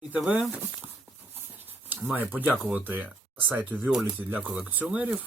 ІТВ має подякувати сайту Violet для колекціонерів,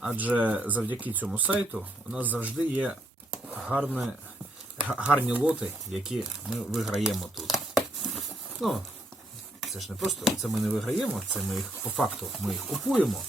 адже завдяки цьому сайту у нас завжди є гарне, гарні лоти, які ми виграємо тут. Ну, це ж не просто це ми не виграємо, це ми їх по факту ми їх купуємо,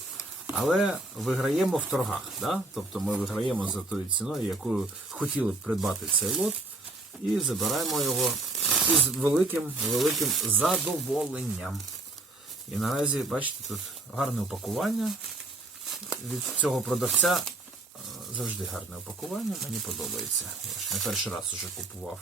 але виграємо в торгах. Да? Тобто ми виграємо за тою ціною, якою хотіли б придбати цей лот, і забираємо його із великим великим задоволенням. І наразі, бачите, тут гарне упакування. Від цього продавця е, завжди гарне упакування, мені подобається. Я ж не перший раз уже купував.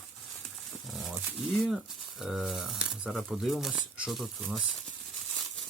От. І е, зараз подивимось, що тут у нас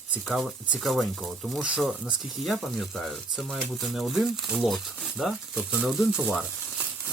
цікав, цікавенького. Тому що, наскільки я пам'ятаю, це має бути не один лот, да? тобто не один товар,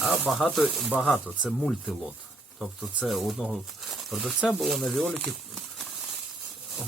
а багато, багато. це мультилот. Тобто це у одного продавця було на Віоліки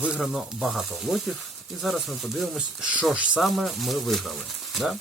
виграно багато лотів. І зараз ми подивимось, що ж саме ми виграли. Да?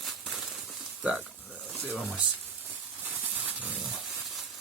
Так, дивимось.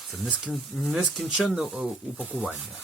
Це нескін... нескінченне е, упакування.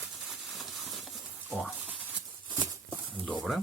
О. Добре.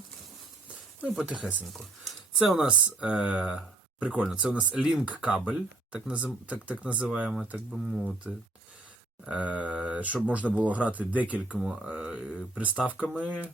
Ну і потихесенько. Це у нас е, прикольно, це у нас лінк кабель, так, назив... так, так називаємо, так би мовити. Е, щоб можна було грати декількома е, приставками.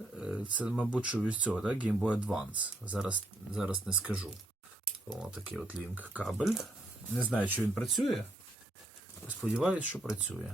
Е, Це, мабуть, що від цього, так? Game Boy Advance. Зараз, зараз не скажу. О, такий от лінк кабель. Не знаю, чи він працює. Сподіваюсь, що працює.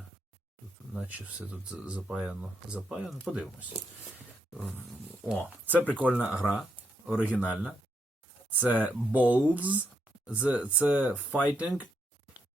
Тут, наче все тут запаяно. Запаяно. Подивимось. О, це прикольна гра, оригінальна. Це Balls. Це, це Fighting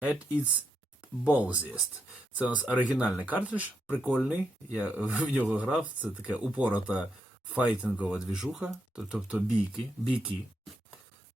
at its ballsiest. Це у нас оригінальний картридж, прикольний. Я в нього грав. Це така упорота файтингова двіжуха, тобто бійки, бійки.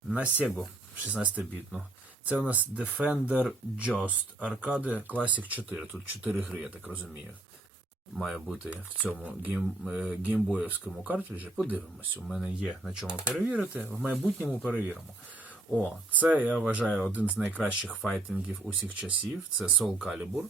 На Sega 16-бітну. Це у нас Defender Joust Arcade Classic 4. Тут 4 гри, я так розумію. Має бути в цьому гейм, е, геймбоївському картриджі. Подивимось, у мене є на чому перевірити. В майбутньому перевіримо. О, це я вважаю один з найкращих файтингів усіх часів. Це Soul Calibur.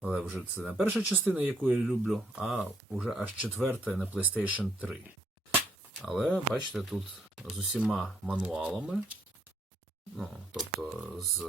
Але вже це не перша частина, яку я люблю, а вже аж четверта на PlayStation 3. Але бачите, тут з усіма мануалами. Ну, тобто з.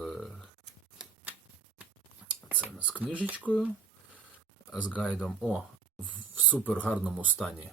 Це з книжечкою, з гайдом. О, в супер гарному стані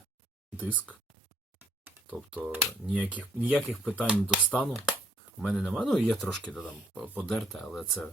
диск. Тобто ніяких, ніяких питань до стану у мене немає. Ну, є трошки там подерте, але це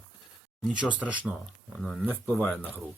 нічого страшного. Воно не впливає на гру.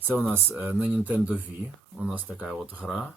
Це у нас е, на Nintendo Wii. У нас така от гра.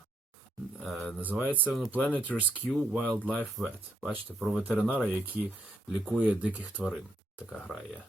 Е, Називається воно Planet Rescue Wildlife Vet. Бачите, про ветеринара, який лікує диких тварин. Така гра є.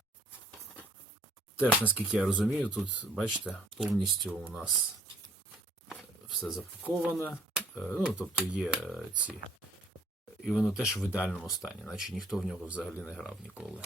Теж, наскільки я розумію, тут, бачите, повністю у нас все запаковане. Е, Ну, тобто є е, ці. І воно теж в ідеальному стані, наче ніхто в нього взагалі не грав ніколи.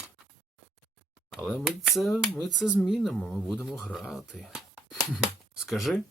Але ми це, ми це змінимо, ми будемо грати. Скажи,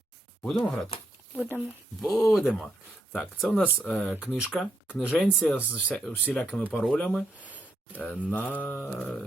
будемо грати? Будемо. Будемо. Так, це у нас е, книжка, книженція з вся, всілякими паролями е, на е,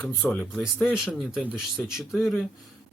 консолі PlayStation, Nintendo 64,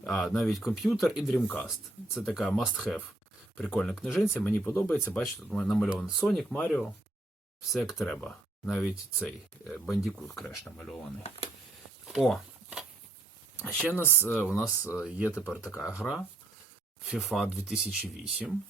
а навіть комп'ютер і Dreamcast. Це така must-have. Прикольна книженця, мені подобається. Бачите, намальований Sonic, Mario, все як треба. Навіть цей е, Bandicoot Crash намальований. О! Ще нас, е, у нас е, є тепер така гра. FIFA 2008.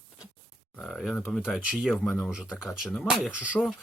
Е, Я не пам'ятаю, чи є в мене вже така, чи немає. Якщо що,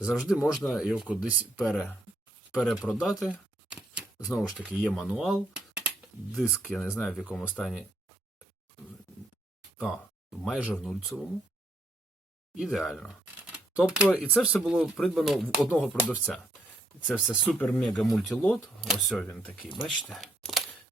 завжди можна його кудись пере, перепродати. Знову ж таки, є мануал. Диск, я не знаю, в якому стані. А, майже в нульцевому. Ідеально. Тобто, і це все було придбано в одного продавця. Це все супер-мега мультилот. Ось він такий, бачите?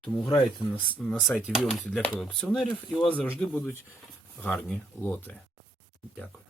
Тому грайте на, на сайті Violet для колекціонерів, і у вас завжди будуть гарні лоти. Дякую.